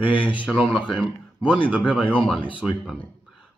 אה, שלום לכם, בואו נדבר היום על עיסוי פנים.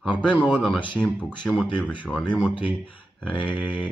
הרבה מאוד אנשים פוגשים אותי ושואלים אותי אה,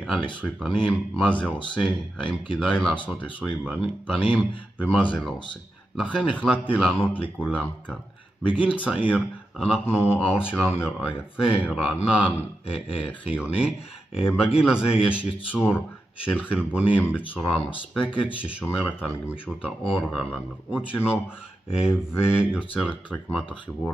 על עיסוי פנים, מה זה עושה, האם כדאי לעשות עיסוי פנים ומה זה לא עושה. לכן החלטתי לענות לכולם כאן. בגיל צעיר אנחנו, העור שלנו נראה יפה, רענן, אה, חיוני. בגיל הזה יש ייצור של חלבונים בצורה מספקת ששומרת על גמישות העור ועל הנראות שלו אה, ויוצרת רקמת החיבור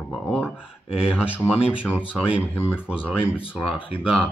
בעור. אה, השומנים שנוצרים הם מפוזרים בצורה אחידה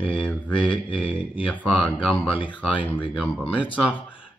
אה, ויפה גם בהליכיים וגם במצח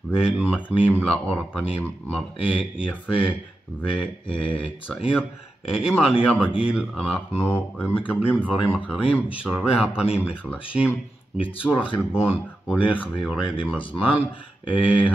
ומקנים לעור הפנים מראה יפה וצעיר. עם העלייה בגיל אנחנו מקבלים דברים אחרים, שרירי הפנים נחלשים ייצור החלבון הולך ויורד עם הזמן, אה,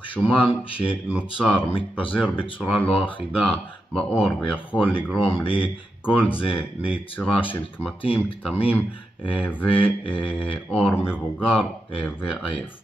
השומן שנוצר מתפזר בצורה לא אחידה בעור ויכול לגרום לכל זה ליצירה של קמטים, כתמים אה, ועור מבוגר אה, ועייף.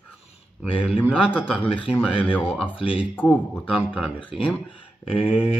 למניעת התהליכים האלה או אף לעיכוב אותם תהליכים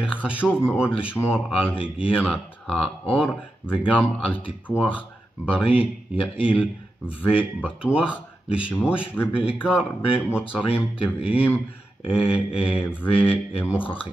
חשוב מאוד לשמור על היגיינת העור וגם על טיפוח בריא, יעיל ובטוח לשימוש ובעיקר במוצרים טבעיים אה, אה, ומוכחים.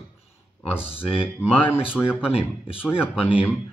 אז אה, מה עם עיסוי הפנים? עיסוי הפנים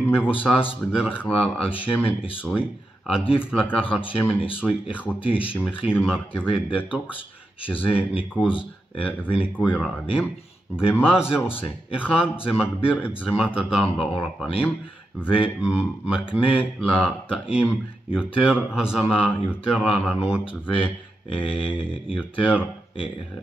מבוסס בדרך כלל על שמן עיסוי. עדיף לקחת שמן עיסוי איכותי שמכיל מרכיבי דטוקס, שזה ניקוז וניקוי רעלים. ומה זה עושה? אחד, זה מגביר את זרימת הדם בעור הפנים ומקנה לתאים יותר הזנה, יותר רעננות ויותר אה,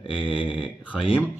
אה, חיים.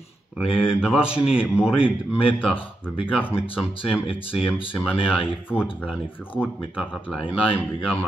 דבר שני, מוריד מתח ובכך מצמצם את סימני העייפות והנפיחות מתחת לעיניים וגם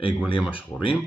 העיגולים השחורים.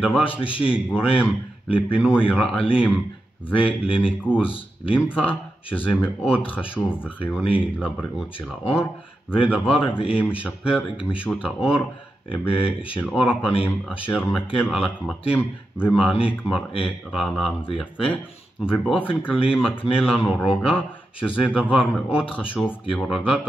דבר שלישי, גורם לפינוי רעלים ולניקוז לימפה, שזה מאוד חשוב וחיוני לבריאות של העור. ודבר רביעי, משפר גמישות העור אה, של עור הפנים, אשר מקל על הקמטים ומעניק מראה רענן ויפה. ובאופן כללי מקנה לנו רוגע, שזה דבר מאוד חשוב, כי הורדת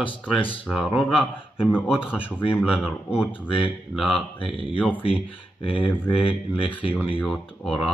הסטרס והרוגע הם מאוד חשובים לנראות וליופי אה, ולחיוניות עור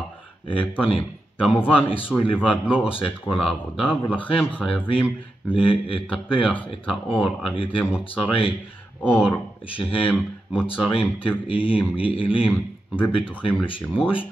הפנים. כמובן עיסוי לבד לא עושה את כל העבודה ולכן חייבים לטפח את האור על ידי מוצרי אור שהם מוצרים טבעיים, יעילים ובטוחים לשימוש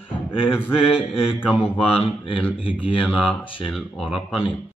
וכמובן היגיינה של אור הפנים.